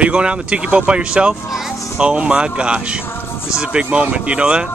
Are you going out in the tiki boat by yourself? Yes. Oh my gosh. This is a big moment. You know that?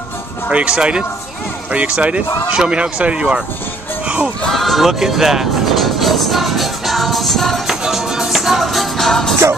Are you excited? Yeah. Are you excited? Show me how excited you are. look at that. Go.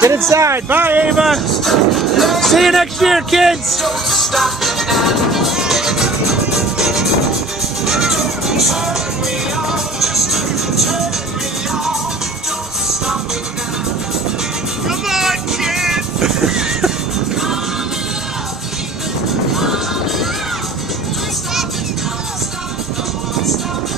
Get inside. Bye, Ava. See you next year, kids.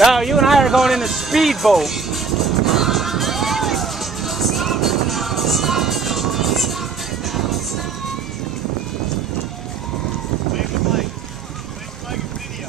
Oh, you and I are going in the speedboat. The mic. The mic video.